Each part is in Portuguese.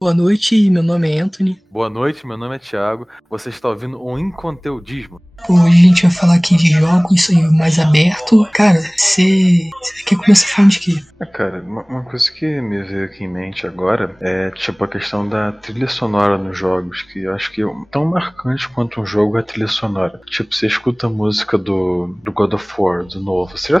Boa noite, meu nome é Anthony. Boa noite, meu nome é Thiago. Você está ouvindo o Inconteudismo. Hoje a gente vai falar aqui de jogos mais aberto. Cara, você quer começar falando de quê? Ah, cara, uma, uma, coisa que me veio aqui em mente agora é tipo a questão da trilha sonora nos jogos, que eu acho que é tão marcante quanto um jogo é a trilha sonora. Tipo, você escuta a música do, do God of War, do novo, você já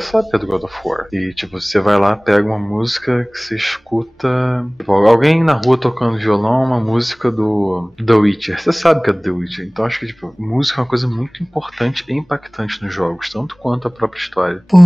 sabe que é do God of War. E tipo, você vai lá, pega uma música que você escuta. Tipo, alguém na rua tocando violão, uma música do The Witcher. Você sabe que é The Witcher. Então acho que tipo, música é uma coisa muito importante e impactante nos jogos, tanto quanto a própria história. Pô,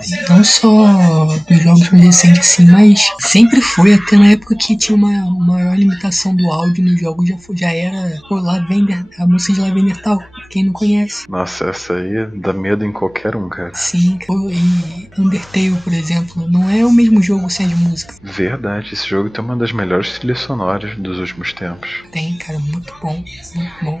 não só dos jogos recente assim, mas sempre foi, até na época que tinha uma maior limitação do áudio no jogo, já, foi, já era pô, Lavender, a música de Lavender tal, quem não conhece. Nossa, essa aí dá medo em qualquer um, cara. Sim, pô, e Undertale, por exemplo, não é o mesmo jogo sem as músicas. Verdade, esse jogo tem uma das melhores trilhas sonoras dos últimos tempos. Tem, cara, muito bom, muito bom.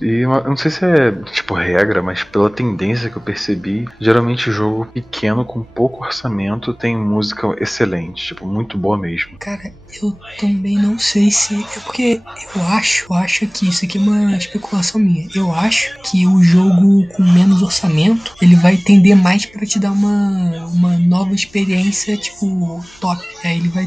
E eu não sei se é, tipo, regra, mas pela tendência que eu percebi, geralmente jogo pequeno com pouco orçamento tem música excelente excelente, tipo, muito boa mesmo. Cara, eu também não sei se. É porque eu acho, eu acho que isso aqui é uma especulação minha. Eu acho que o jogo com menos orçamento ele vai tender mais para te dar uma, uma nova experiência, tipo, top. É, ele vai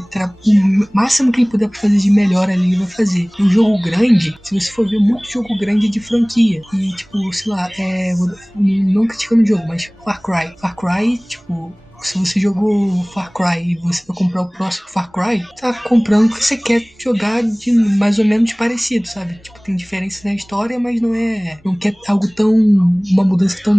tra... o máximo que ele puder fazer de melhor ali, ele vai fazer. Um jogo grande, se você for ver muito jogo grande de franquia, e tipo, sei lá, é. Não criticando o jogo, mas Far Cry. Far Cry, tipo, se você jogou Far Cry e você vai comprar o próximo Far Cry, tá comprando porque você quer jogar de mais ou menos parecido, sabe? Tipo, tem diferença na história, mas não é. Não quer algo tão. uma mudança tão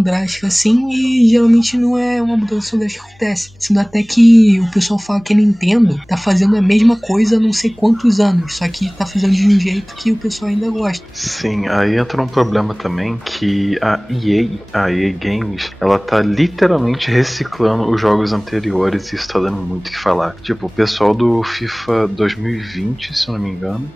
drástica assim, e geralmente não é uma mudança tão drástica que acontece. Sendo até que o pessoal fala que a Nintendo tá fazendo a mesma coisa há não sei quantos anos, só que tá fazendo de um jeito que o pessoal ainda gosta. Sim, aí entra um problema também que a EA, a EA Games, ela tá literalmente reciclando os jogos jogos anteriores e isso tá dando muito o que falar. Tipo, o pessoal do FIFA 2020, se eu não me engano,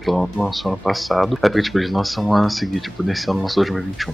que lançou ano passado, é porque tipo, eles lançam um ano a seguir, tipo, nesse ano lançou 2021.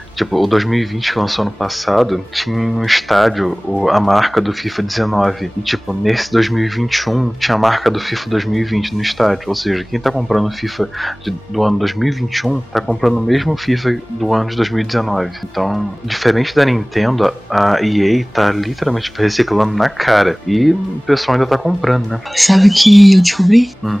Tipo, o 2020 que lançou no passado tinha um estádio o, a marca do FIFA 19. E, tipo, nesse 2021 tinha a marca do FIFA 2020 no estádio. Ou seja, quem tá comprando o FIFA de, do ano 2021 tá comprando o mesmo FIFA do ano de 2019. Então, diferente da Nintendo, a EA tá literalmente reciclando na cara. E o pessoal ainda tá comprando, né? Sabe o que eu descobri? Hum.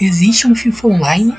Existe um FIFA Online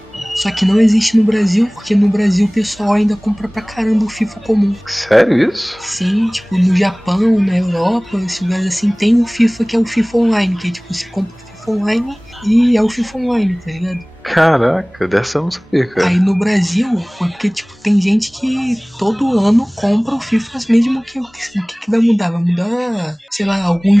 só que não existe no Brasil, porque no Brasil o pessoal ainda compra pra caramba o FIFA comum. Sério isso? Sim, tipo, no Japão, na Europa, esses lugares assim, tem o FIFA que é o FIFA Online, que é tipo, você compra o FIFA Online e é o FIFA Online, tá ligado? Caraca, dessa eu não sabia, cara. Aí no Brasil, foi porque, tipo, tem gente que todo ano compra o FIFA mesmo que o que, que, vai mudar? Vai mudar, sei lá, alguns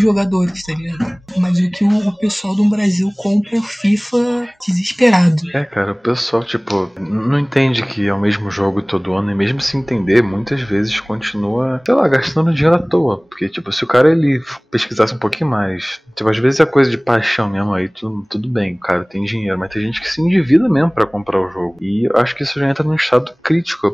jogadores, tá ligado? Mas o que o, o pessoal do Brasil compra é o FIFA desesperado. É, cara, o pessoal, tipo, não entende que é o mesmo jogo todo ano, e mesmo se entender, muitas vezes continua, sei lá, gastando dinheiro à toa. Porque, tipo, se o cara ele pesquisasse um pouquinho mais, tipo, às vezes é coisa de paixão mesmo, aí tudo, tudo bem, o cara tem dinheiro, mas tem gente que se endivida mesmo para comprar o jogo. E acho que isso já entra num estado crítico.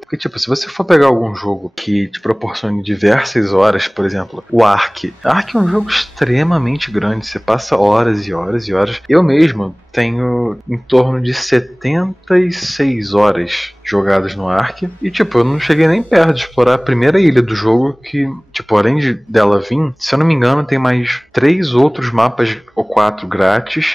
Porque, tipo, se você for pegar algum jogo que te proporcione diversas horas, por exemplo, o Ark. Ark é um jogo extremamente grande, você passa horas e horas e horas. Eu mesmo tenho em torno de 76 horas jogadas no Ark. E, tipo, eu não cheguei nem perto de explorar a primeira ilha do jogo, que, tipo, além de dela vir, se eu não me engano, tem mais três outros mapas ou quatro grátis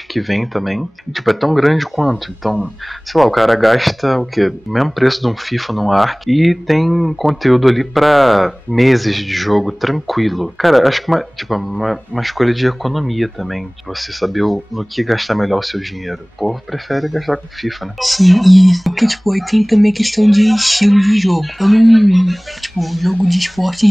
que vem também. E, tipo, é tão grande quanto. Então, sei lá, o cara gasta o quê? O mesmo preço de um FIFA no Ark e tem conteúdo ali para meses de jogo tranquilo. Cara, acho que uma, tipo, uma, uma escolha de economia também. Você saber o, no que gastar melhor o seu dinheiro. O povo prefere gastar com FIFA, né? Sim, e porque, tipo, aí tem também a questão de estilo de jogo. Eu não. Tipo, jogo de esporte em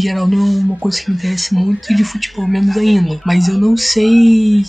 geral não é uma coisa que me interessa muito e de futebol menos ainda. Mas eu não sei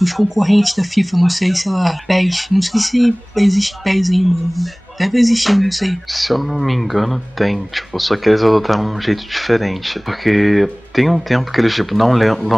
os concorrentes da FIFA, não sei, sei lá, PES. Não sei se existe PES ainda. Deve existir, não sei. Se eu não me engano, tem. Tipo, só que eles adotaram um jeito diferente. Porque tem um tempo que eles tipo, não,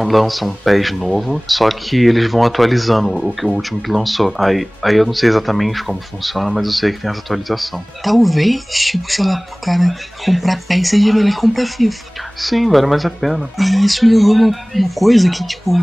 lançam um PES novo, só que eles vão atualizando o, que, o último que lançou. Aí, aí eu não sei exatamente como funciona, mas eu sei que tem essa atualização. Talvez, tipo, sei lá, pro cara comprar PES seja melhor comprar FIFA. Sim, vale mais a pena. E isso me lembrou uma, uma coisa que, tipo,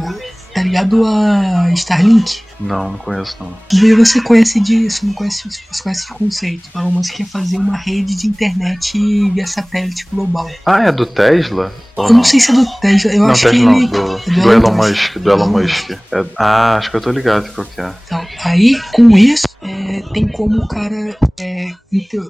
Tá ligado a Starlink? Não, não conheço não. E você conhece disso, não conhece, você conhece de conceito. Elon Musk quer fazer uma rede de internet via satélite global. Ah, é do Tesla? Ou Eu não sei se é do Tesla, eu Não, acho Tesla que não, ele. do, é do Elon Musk, do Elon Musk. É- ah, acho que eu tô ligado qual que é. Então, aí, com isso, é, tem como o cara, é,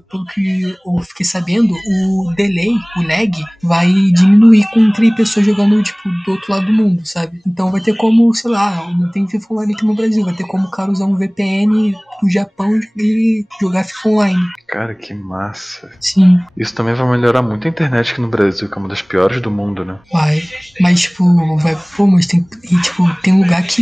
pelo que eu fiquei sabendo, o delay, o lag, vai diminuir com entre pessoas jogando, tipo, do outro lado do mundo, sabe? Então vai ter como, sei lá, não tem FIFA Online aqui no Brasil, vai ter como o cara usar um VPN do Japão e jogar FIFA Online. Cara, que massa. Sim, Isso também vai melhorar muito a internet aqui no Brasil, que é uma das piores do mundo, né? vai. Mas, tipo, vai, pô, mas tem, e, tipo, tem lugar que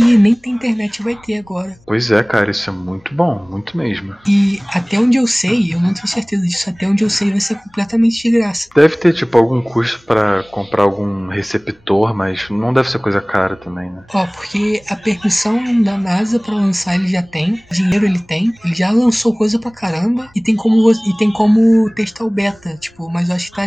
nem tem internet vai ter agora. Pois é, cara, isso é muito bom, muito mesmo. E até onde eu sei, eu não tenho certeza disso, até onde eu sei vai ser completamente de graça. Deve ter, tipo, algum custo pra comprar algum receptor, mas não deve ser coisa cara também, né? Ó, porque a permissão da NASA pra lançar ele já tem, dinheiro ele tem, ele já lançou coisa pra caramba. E tem como e tem como testar o beta, tipo, mas eu acho que tá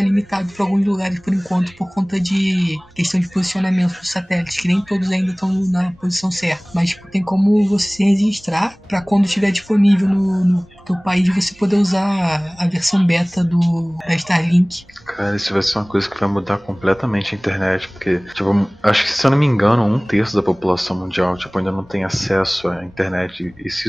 limitado pra alguns lugares por enquanto por conta de questão de posicionamento dos satélites, que nem todos ainda estão na posição certa, mas tipo, tem como você se registrar pra quando estiver disponível no, no teu país você poder usar a versão beta do da Starlink. Cara, isso vai ser uma coisa que vai mudar completamente a internet, porque, tipo, acho que se eu não me engano, um terço da população mundial, tipo, ainda não tem acesso à internet. E se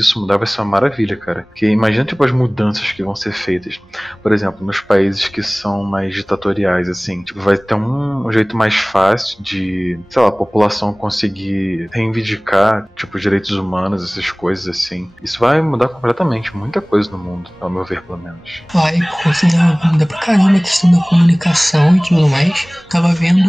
isso mudar, vai ser uma maravilha, cara. Porque imagina, tipo, as mudanças que vão ser feitas. Por exemplo, nos países que são mais ditatoriais, assim, tipo, vai ter um jeito mais fácil de, sei lá, a população conseguir reivindicar, tipo, direitos humanos, essas coisas, assim. Isso vai mudar completamente muita coisa no mundo, ao meu ver, pelo menos. Vai, por conta da, muda pra caramba a questão da comunicação e tudo mais. Tava vendo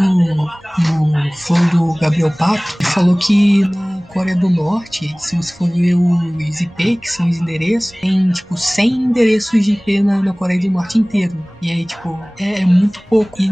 no flow do Gabriel Pato, ele falou que na Coreia do Norte, se você for ver os IP, que são os endereços, tem tipo 100 endereços de IP na, na Coreia do Norte inteiro. E aí, tipo, é, é muito pouco. E,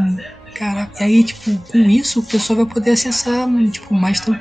caraca, e aí, tipo, com isso o pessoal vai poder acessar, tipo, mais. tran-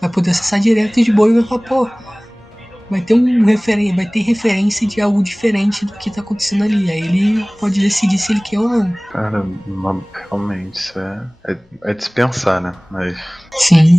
Vai poder acessar direto de boa e vai falar, pô, vai ter um referen vai ter referência de algo diferente do que tá acontecendo ali. Aí ele pode decidir se ele quer ou não. Cara, realmente, isso é, é, é dispensar, né? Mas. Sim.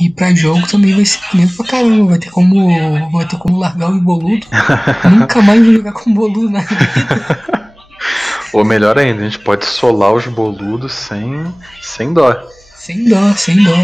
E pra jogo também vai ser maneiro pra caramba. Vai ter como. Vai ter como largar o boludo. Nunca mais vou jogar com boludo na vida. Ou melhor ainda, a gente pode solar os boludos sem, sem dó. Sem dó, sem dó.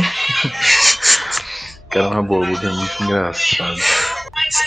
Cara, uma boluda é muito engraçado.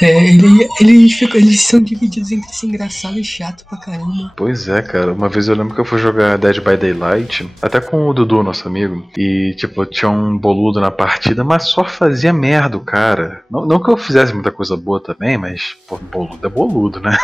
É, ele, eles, ficam, eles são divididos entre ser engraçado e chato pra caramba. Pois é, cara. Uma vez eu lembro que eu fui jogar Dead by Daylight, até com o Dudu, nosso amigo, e, tipo, tinha um boludo na partida, mas só fazia merda, cara. Não, não que eu fizesse muita coisa boa também, mas, pô, boludo é boludo, né?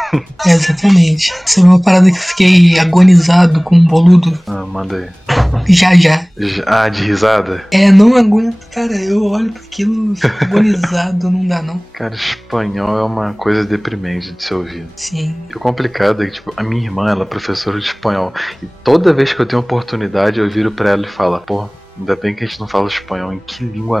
É, exatamente. Essa é uma parada que eu fiquei agonizado com o boludo Ah, manda aí. já já. Ah, de risada? É, não aguento, cara. Eu olho pra aquilo, fico agonizado, não dá não. Cara, espanhol é uma coisa deprimente de se ouvir. Sim. E o complicado é que, tipo, a minha irmã, ela é professora de espanhol. E toda vez que eu tenho oportunidade, eu viro pra ela e falo, pô, ainda bem que a gente não fala espanhol, em que língua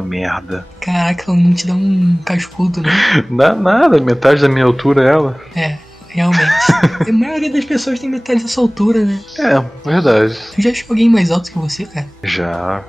merda. Caraca, ela não te dá um cascudo, né? Dá nada, metade da minha altura é ela. É, realmente. A maioria das pessoas tem metade dessa altura, né? É, verdade. Tu já achou alguém mais alto que você, cara? Já,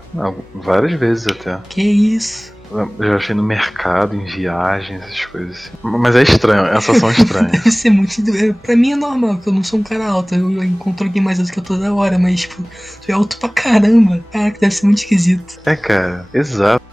várias vezes até. Que isso? Eu já achei no mercado, em viagens, essas coisas assim. Mas é estranho, essas são estranhas. Deve ser muito. é, Pra mim é normal, porque eu não sou um cara alto. Eu, eu encontro alguém mais alto que eu toda hora, mas, tipo, tu é alto pra caramba. Caraca, deve ser muito esquisito. É, cara, exato.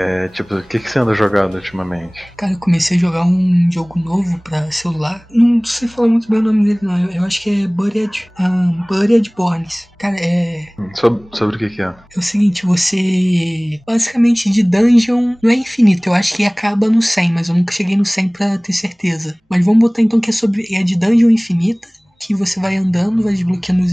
É, tipo, o que, que você anda jogando ultimamente? Cara, eu comecei a jogar um jogo novo pra celular. Não sei falar muito bem o nome dele, não. Eu, eu acho que é Buried, um, Buried Borns. Cara, é, Hum, Sobre, sobre o que, que é? é o seguinte, você... Basicamente, de dungeon não é infinito. Eu acho que acaba no 100, mas eu nunca cheguei no 100 pra ter certeza. Mas vamos botar então que é sobre... É de dungeon infinita. Que você vai andando, vai desbloqueando os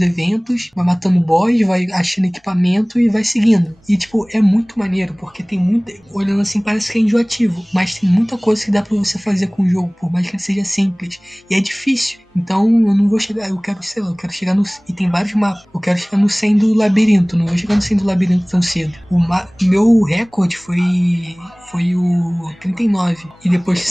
eventos, vai matando boss, vai achando equipamento e vai seguindo. E, tipo, é muito maneiro, porque tem muita. Olhando assim, parece que é enjoativo, mas tem muita coisa que dá pra você fazer com o jogo, por mais que ele seja simples. E é difícil. Então eu não vou chegar. Eu quero, sei lá, eu quero chegar no. E tem vários mapas. Eu quero chegar no 100 do labirinto. Não vou chegar no 100 do labirinto tão cedo. O ma... meu recorde foi. Foi o 39. E depois que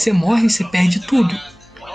você morre, você perde tudo.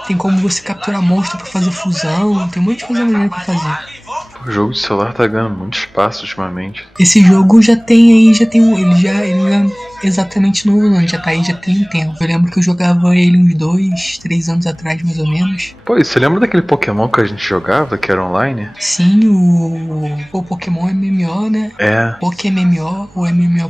Tem como você capturar monstro pra fazer fusão. Tem um monte de coisa maneira pra fazer. O jogo de celular tá ganhando muito espaço ultimamente. Esse jogo já tem aí, já tem um. Ele já, ele já é exatamente novo, não. Ele já tá aí, já tem um tempo. Eu lembro que eu jogava ele uns dois, três anos atrás, mais ou menos. Pô, e você lembra daquele Pokémon que a gente jogava, que era online? Sim, o. O Pokémon MMO, né? É. Pokémon ou MMO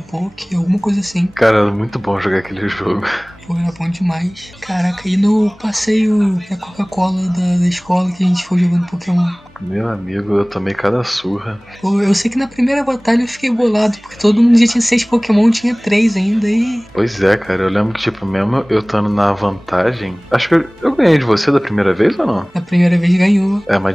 Poké, alguma coisa assim. Cara, era muito bom jogar aquele jogo. Pô, era bom demais. Caraca, e no passeio da Coca-Cola da, da escola que a gente foi jogando Pokémon. Meu amigo, eu tomei cada surra. Pô, eu sei que na primeira batalha eu fiquei bolado, porque todo mundo já tinha seis Pokémon, tinha três ainda e. Pois é, cara, eu lembro que, tipo, mesmo eu estando na vantagem. Acho que eu, eu ganhei de você da primeira vez ou não? Na primeira vez ganhou. É, mas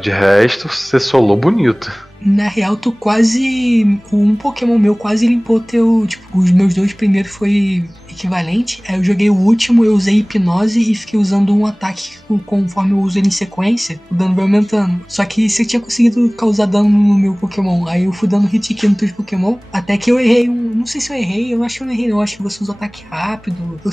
de resto, você solou bonito. Na real, tu quase. Um Pokémon meu quase limpou teu. Tipo, os meus dois primeiros foi equivalente. Aí eu joguei o último, eu usei hipnose e fiquei usando um ataque conforme eu uso ele em sequência, o dano vai aumentando. Só que você tinha conseguido causar dano no meu Pokémon. Aí eu fui dando hit kill nos Pokémon. Até que eu errei um. Não sei se eu errei, eu acho que eu não errei, não. Eu acho que você usou ataque rápido. Eu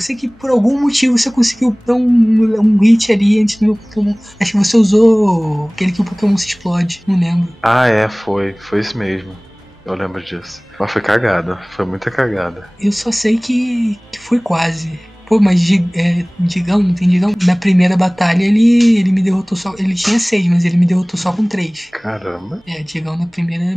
sei que por algum motivo você conseguiu dar um, um hit ali antes do meu Pokémon. Acho que você usou aquele que o Pokémon se explode, não lembro. Ah, é, foi. Foi isso mesmo. Eu lembro disso. Mas foi cagada. Foi muita cagada. Eu só sei que, que foi quase. Pô, mas é, Digão, não tem Digão? Na primeira batalha ele, ele me derrotou só. Ele tinha seis, mas ele me derrotou só com três. Caramba. É, Digão na primeira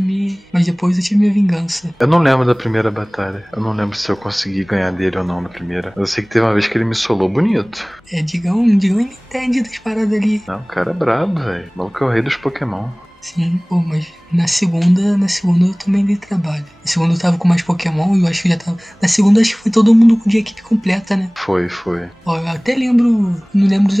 me. Mas depois eu tive minha vingança. Eu não lembro da primeira batalha. Eu não lembro se eu consegui ganhar dele ou não na primeira. Eu sei que teve uma vez que ele me solou bonito. É, Digão, Digão ele entende das paradas ali. Não, o cara é brabo, velho. O maluco é o rei dos Pokémon. Sim, pô, mas na segunda, na segunda eu também dei trabalho. Na segunda eu tava com mais Pokémon e eu acho que já tava. Na segunda acho que foi todo mundo de equipe completa, né? Foi, foi. Ó, eu até lembro. Não lembro dos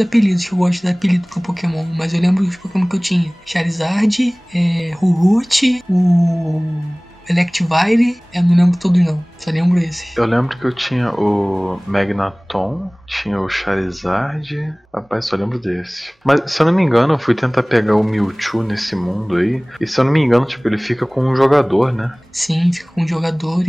apelidos, que eu gosto de dar apelido pro Pokémon, mas eu lembro dos Pokémon que eu tinha. Charizard, é, Rurut, o. Electivire, eu não lembro todos não, só lembro esse. Eu lembro que eu tinha o Magneton, tinha o Charizard, rapaz, só lembro desse. Mas se eu não me engano, eu fui tentar pegar o Mewtwo nesse mundo aí, e se eu não me engano, tipo, ele fica com um jogador, né? Sim, fica com um jogador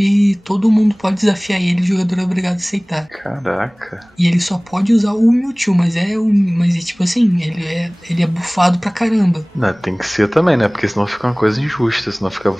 e todo mundo pode desafiar ele, o jogador é obrigado a aceitar. Caraca. E ele só pode usar o Mewtwo, mas é um, mas é tipo assim, ele é, ele é bufado pra caramba. Não, tem que ser também, né? Porque senão fica uma coisa injusta, senão fica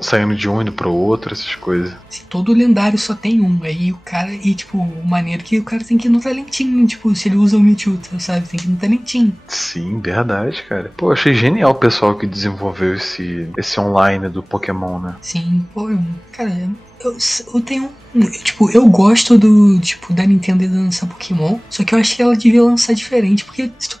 saindo de um indo pro outro, essas coisas. Se todo lendário só tem um, aí o cara, e tipo, o maneiro que o cara tem que ir no talentinho, tipo, se ele usa o Mewtwo, sabe? Tem que ir no talentinho. Sim, verdade, cara. Pô, achei genial o pessoal que desenvolveu esse, esse online do Pokémon, né? Sim, pô, cara, eu, eu tenho. Eu, tipo, eu gosto do. Tipo, da Nintendo de lançar Pokémon. Só que eu acho que ela devia lançar diferente. Porque se tu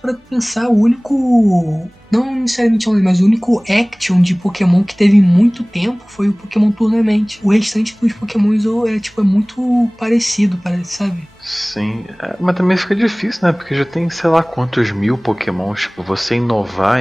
para pensar, o único. Não necessariamente online, mas o único action de Pokémon que teve muito tempo foi o Pokémon Tournament. O restante dos Pokémons é, tipo, é muito parecido, parece, sabe? Sim, é, mas também fica difícil, né? Porque já tem sei lá quantos mil Pokémons. Tipo, você inovar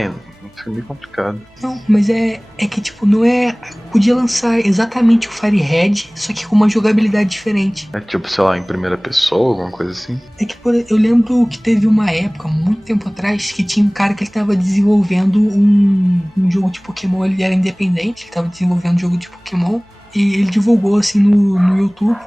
fica meio complicado. Não, mas é, é que, tipo, não é. Podia lançar exatamente o Fire Red, só que com uma jogabilidade diferente. É tipo, sei lá, em primeira pessoa, alguma coisa assim? É que por, eu lembro que teve uma época, muito tempo atrás, que tinha um cara que ele tava desenvolvendo um, um jogo de Pokémon, ele era independente, ele tava desenvolvendo um jogo de Pokémon. E ele divulgou assim no, no YouTube.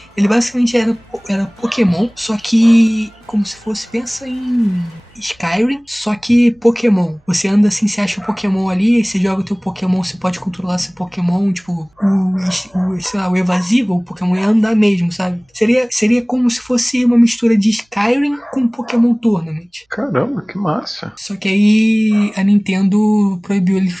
Ele basicamente era, era Pokémon, só que como se fosse, pensa em Skyrim, só que Pokémon. Você anda assim, você acha o Pokémon ali, aí você joga o teu Pokémon, você pode controlar seu Pokémon, tipo, o, o, sei lá, o evasivo, o Pokémon ia andar mesmo, sabe? Seria, seria como se fosse uma mistura de Skyrim com Pokémon Tournament. Caramba, que massa. Só que aí a Nintendo proibiu ele de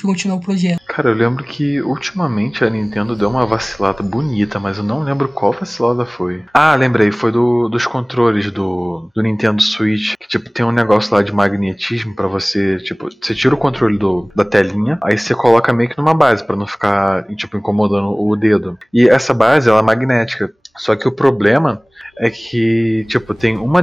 continuar o projeto. Cara, eu lembro que ultimamente a Nintendo deu uma vacilada bonita, mas eu não lembro qual vacilada foi. Ah, lembrei, foi do, dos controles do, do Nintendo Switch, que tipo tem um negócio lá de magnetismo para você, tipo, você tira o controle do, da telinha, aí você coloca meio que numa base para não ficar tipo incomodando o dedo. E essa base ela é magnética. Só que o problema é que, tipo, tem uma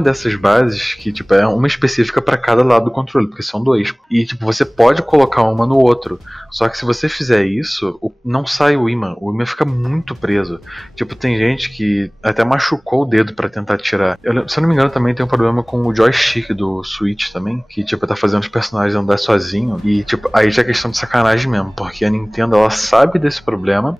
dessas bases que, tipo, é uma específica para cada lado do controle, porque são dois. E, tipo, você pode colocar uma no outro. Só que se você fizer isso, não sai o imã. O imã fica muito preso. Tipo, tem gente que até machucou o dedo para tentar tirar. Eu, se eu não me engano, também tem um problema com o joystick do Switch também, que, tipo, tá fazendo os personagens andar sozinho. E, tipo, aí já é questão de sacanagem mesmo, porque a Nintendo, ela sabe desse problema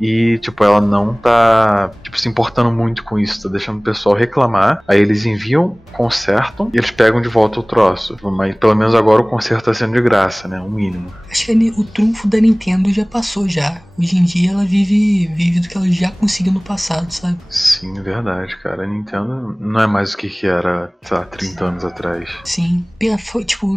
e, tipo, ela não tá, tipo, se importando muito com isso, tá deixando o pessoal reclamar, aí eles enviam, consertam e eles pegam de volta o troço. Mas pelo menos agora o conserto tá sendo de graça, né? O mínimo. Acho que o trunfo da Nintendo já passou já. Hoje em dia ela vive, vive do que ela já conseguiu no passado, sabe? Sim, verdade, cara. A Nintendo não é mais o que, que era, sei lá, 30 anos atrás. Sim. Foi, tipo,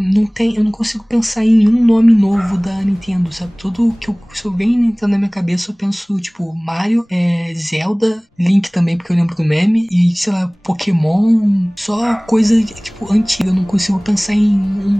não tem. Eu não consigo pensar em um nome novo da Nintendo, sabe? Tudo que eu, se eu bem Nintendo na minha cabeça, eu penso, tipo, Mario, é, Zelda, Link também, porque eu lembro do meme, e, sei lá, Pokémon. Só coisa, tipo, antiga. Eu não consigo pensar em.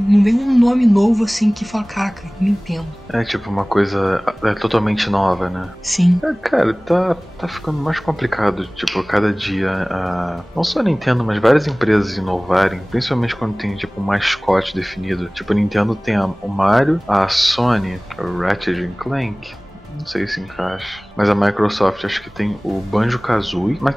Não vem um nome novo assim que fala, caraca, Nintendo. É tipo uma coisa é, totalmente nova, né? Sim. É, cara, tá, tá ficando mais complicado, tipo, cada dia, a, não só a Nintendo, mas várias empresas inovarem, principalmente quando tem, tipo, um mascote definido. Tipo, a Nintendo tem a, o Mario, a Sony, o Ratchet Clank, não sei se encaixa. Mas a Microsoft acho que tem o Banjo Kazooie. Mas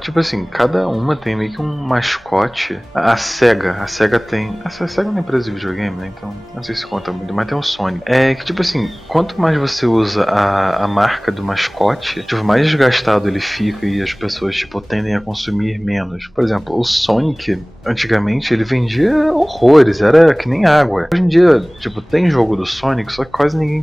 tipo assim, cada uma tem meio que um mascote. A SEGA, a SEGA tem. A SEGA é uma empresa de videogame, né? Então não sei se conta muito, mas tem o Sonic. É que tipo assim, quanto mais você usa a, a marca do mascote, tipo, mais desgastado ele fica e as pessoas tipo tendem a consumir menos. Por exemplo, o Sonic, antigamente ele vendia horrores, era que nem água. Hoje em dia, tipo, tem jogo do Sonic, só que quase ninguém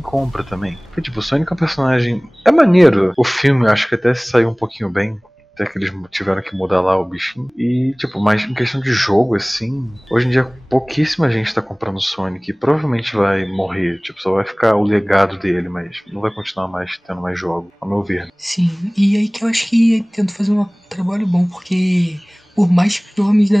compra também. Porque tipo, o Sonic é um personagem é maneiro. O filme acho que até saiu um pouquinho bem. Até que eles tiveram que mudar lá o bichinho. E, tipo, mas em questão de jogo, assim, hoje em dia pouquíssima gente tá comprando Sonic. Provavelmente vai morrer. Tipo, só vai ficar o legado dele, mas não vai continuar mais tendo mais jogo, ao meu ver. Sim, e aí que eu acho que tento fazer um trabalho bom, porque por mais que os nomes da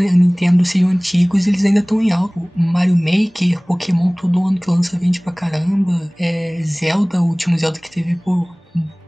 Nintendo sejam antigos, eles ainda estão em alto. Mario Maker, Pokémon todo ano que lança vende pra caramba. É, Zelda, o último Zelda que teve por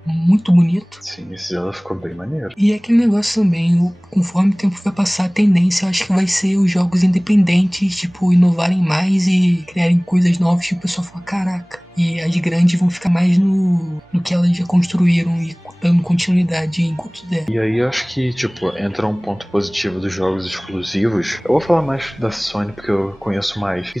muito bonito. Sim, esse Zelda ficou bem maneiro. E é aquele negócio também, conforme o tempo vai passar, a tendência eu acho que vai ser os jogos independentes, tipo, inovarem mais e criarem coisas novas que o pessoal fala, caraca. E as grandes vão ficar mais no, no que elas já construíram e dando continuidade enquanto der. E aí acho que, tipo, entra um ponto positivo dos jogos exclusivos. Eu vou falar mais da Sony porque eu conheço mais. E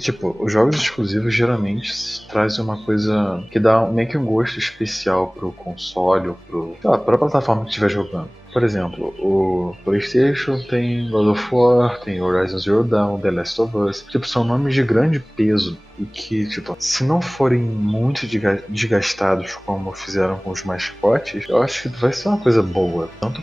tipo, os jogos exclusivos geralmente trazem uma coisa que dá meio que um gosto especial pro console ou pro, sei lá, pra plataforma que estiver jogando. Por exemplo, o PlayStation tem God of War, tem Horizon Zero Dawn, The Last of Us. Tipo, são nomes de grande peso e que, tipo, se não forem muito desgastados como fizeram com os mascotes, eu acho que vai ser uma coisa boa, tanto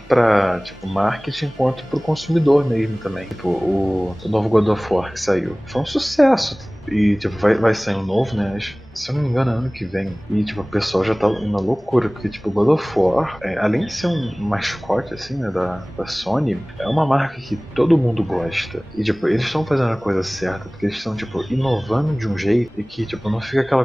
para tipo marketing quanto para o consumidor mesmo também. Tipo, o, o novo God of War que saiu foi um sucesso e tipo vai, vai sair um novo, né? Se eu não me engano, ano que vem. E, tipo, o pessoal já tá na loucura, porque, tipo, God of War, é, além de ser um mascote, assim, né, da, da Sony, é uma marca que todo mundo gosta. E, tipo, eles estão fazendo a coisa certa, porque eles estão, tipo, inovando de um jeito e que, tipo, não fica aquela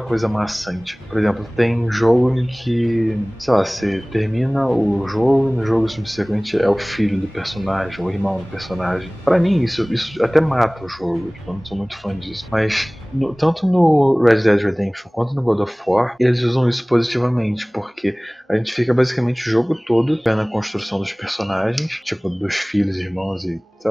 coisa maçante. Por exemplo, tem jogo em que, sei lá, você termina o jogo e no jogo subsequente é o filho do personagem, o irmão do personagem. Para mim, isso, isso até mata o jogo, tipo, eu não sou muito fã disso. Mas, no, tanto no Red Dead Redemption quanto no God of War, eles usam isso positivamente, porque a gente fica basicamente o jogo todo vendo a construção dos personagens, tipo, dos filhos, irmãos e, sei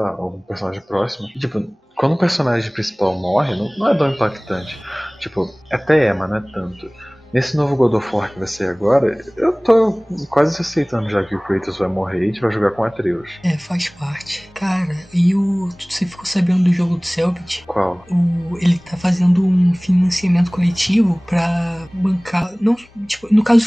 lá, algum personagem próximo. E, tipo, quando o personagem principal morre, não, não é tão impactante. Tipo, até é, mas não é tanto. Nesse novo God of War que vai ser agora, eu tô quase aceitando já que o Kratos vai morrer e a gente vai jogar com Atreus. É, faz parte. Cara, e o. Você ficou sabendo do jogo do Selbit? Qual? O, ele tá fazendo um financiamento coletivo pra bancar. Não, tipo, no caso do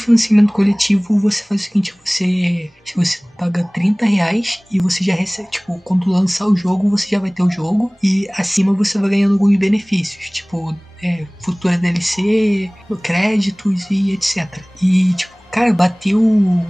financiamento coletivo, você faz o seguinte: você. Se você paga 30 reais e você já recebe. Tipo, quando lançar o jogo, você já vai ter o jogo. E acima você vai ganhando alguns benefícios. Tipo, é, futura DLC, créditos e etc. E, tipo, cara, bateu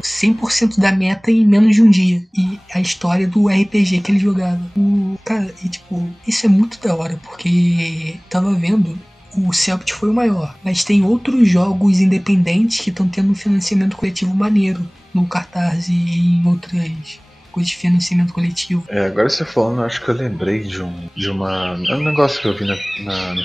100% da meta em menos de um dia. E a história do RPG que ele jogava. O, cara, e tipo, isso é muito da hora, porque tava vendo. O Celpt foi o maior, mas tem outros jogos independentes que estão tendo um financiamento coletivo maneiro no cartaz e em outras de financiamento coletivo. É, agora você falando, acho que eu lembrei de um, de uma, um negócio que eu vi na, na no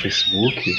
Facebook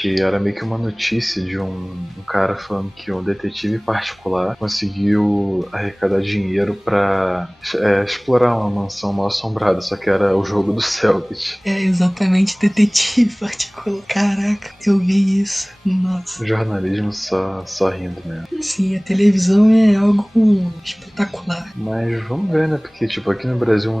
que era meio que uma notícia de um, um cara falando que um detetive particular conseguiu arrecadar dinheiro para é, explorar uma mansão mal assombrada, só que era o jogo do Selbit. É exatamente detetive particular. Caraca, eu vi isso. Nossa. O jornalismo só, só rindo mesmo. Sim, a televisão é algo espetacular. Mas vamos ver, né? Porque, tipo, aqui no Brasil, o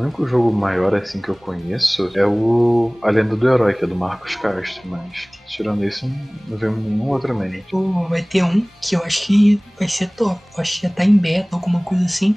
único jogo maior assim que eu conheço é o A Lenda do Herói, que é do Marcos Castro. Mas, tirando isso, não vemos nenhum outro. Pô, vai ter um que eu acho que vai ser top. Eu acho que já tá em beta, alguma coisa assim.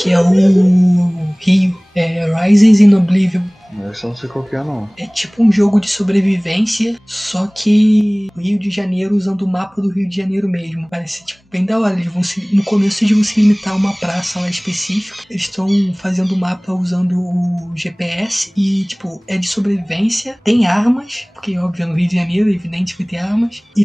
Que é o Rio. É Rises in Oblivion. Mas eu não sei qual que é, não. É tipo um jogo de sobrevivência, só que Rio de Janeiro usando o mapa do Rio de Janeiro mesmo. Parece tipo bem da hora. Eles vão se, no começo de você limitar uma praça lá específica. Eles estão fazendo o mapa usando o GPS e tipo é de sobrevivência. Tem armas, porque óbvio no Rio de Janeiro é evidente que tem armas. E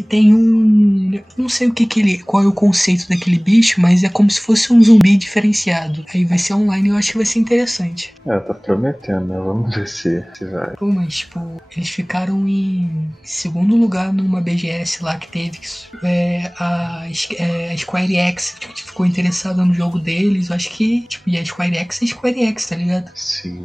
tem um, não sei o que que ele, qual é o conceito daquele bicho, mas é como se fosse um zumbi diferenciado. Aí vai ser online, eu acho que vai ser interessante. É, tá prometendo, né? Vamos ver se, se vai. Pô, mas tipo, eles ficaram em segundo lugar numa BGS lá que teve. É, a, é, a Square X tipo, ficou interessada no jogo deles. Eu acho que, tipo, e a Square X é Square X, tá ligado? Sim,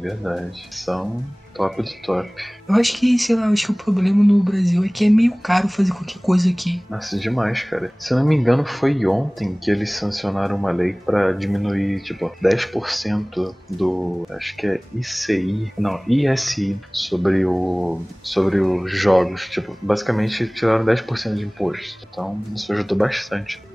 verdade. São top do top. Eu acho que, sei lá, eu acho que o problema no Brasil é que é meio caro fazer qualquer coisa aqui. Nossa, demais, cara. Se eu não me engano, foi ontem que eles sancionaram uma lei pra diminuir, tipo, 10% do. Acho que é ICI. Não, ISI sobre o. sobre os jogos. Tipo, basicamente tiraram 10% de imposto. Então, isso ajudou bastante. O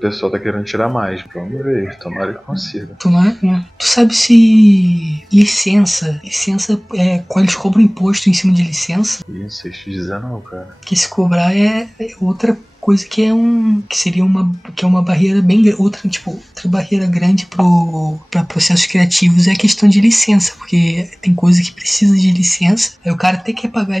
pessoal tá querendo tirar mais. Vamos ver, tomara que consiga. Tomara, né? Tu sabe se licença, licença é quando eles cobram imposto em cima de licença? Isso, te dizer não, cara. Que se cobrar é outra coisa que é um que seria uma que é uma barreira bem outra tipo outra barreira grande pro para processos criativos é a questão de licença porque tem coisa que precisa de licença aí o cara até quer pagar a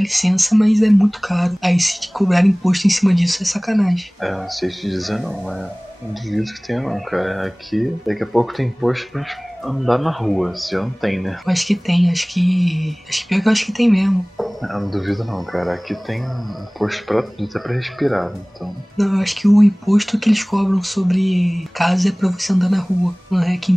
licença mas é muito caro aí se cobrar imposto em cima disso é sacanagem é não sei te dizer não é duvido que tenha não cara aqui daqui a pouco tem imposto gente andar na rua se já não tem né eu acho que tem acho que acho que pior que eu acho que tem mesmo eu não duvido não, cara. Aqui tem imposto pra tudo, até pra respirar, então. Não, eu acho que o imposto que eles cobram sobre casa é pra você andar na rua. Não é que em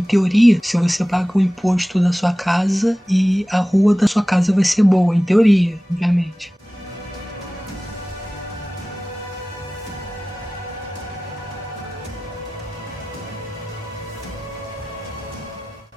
teoria, se você paga o imposto da sua casa e a rua da sua casa vai ser boa, em teoria, obviamente.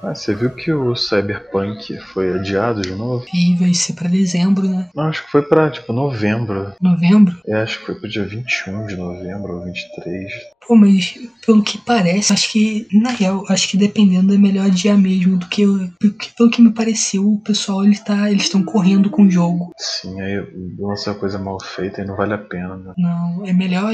Ah, você viu que o Cyberpunk foi adiado de novo? E vai ser pra dezembro, né? Não, acho que foi pra, tipo, novembro. Novembro? É, acho que foi pro dia 21 de novembro ou 23. Pô, mas pelo que parece, acho que, na real, acho que dependendo é melhor adiar mesmo do que, porque, pelo que me pareceu, o pessoal ele tá, eles estão correndo com o jogo. Sim, aí lança coisa mal feita e não vale a pena, né? Não, é melhor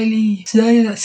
ele, se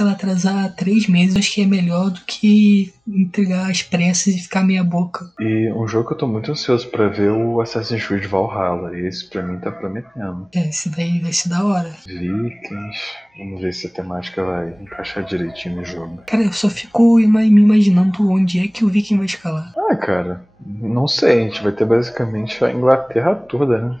ela atrasar três meses, acho que é melhor do que entregar as pressas e ficar meia boca. E um jogo que eu tô muito ansioso para ver o Assassin's Creed Valhalla. E esse pra mim tá prometendo. É, esse daí vai ser da hora. Vikings. Vamos ver se a temática vai encaixar direitinho no jogo. Cara, eu só fico me imaginando onde é que o Viking vai escalar. Ah, cara, não sei. A gente vai ter basicamente a Inglaterra toda, né?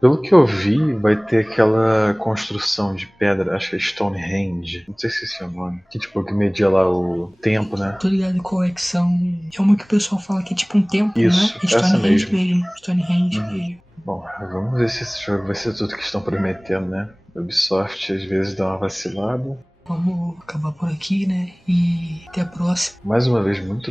Pelo que eu vi, vai ter aquela construção de pedra, acho que é Stonehenge. Não sei se esse é o nome. Que tipo, que media lá o tempo, né? Tô ligado qual é que são. É uma que o pessoal fala que é tipo um templo, Isso, né? essa Stonehenge mesmo. mesmo. Stonehenge Uhum. mesmo. Bom, vamos ver se esse jogo vai ser tudo que estão prometendo, né? Ubisoft às vezes dá uma vacilada. Vamos acabar por aqui, né? E até a próxima. Mais uma vez, muito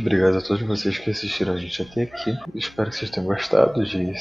obrigado a todos vocês que assistiram a gente até aqui. Espero que vocês tenham gostado de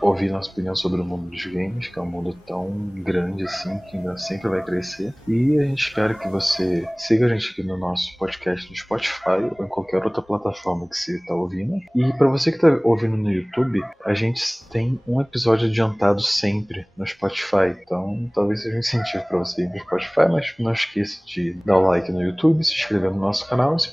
ouvir nossa opinião sobre o mundo dos games, que é um mundo tão grande assim, que ainda sempre vai crescer. E a gente espera que você siga a gente aqui no nosso podcast no Spotify ou em qualquer outra plataforma que você está ouvindo. E para você que está ouvindo no YouTube, a gente tem um episódio adiantado sempre no Spotify. Então talvez seja um incentivo para você ir no Spotify, mas não esqueça de dar o like no YouTube, se inscrever no nosso canal e, se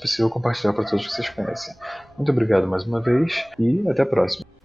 possível, compartilhar para todos que vocês conhecem. Muito obrigado mais uma vez e até a próxima.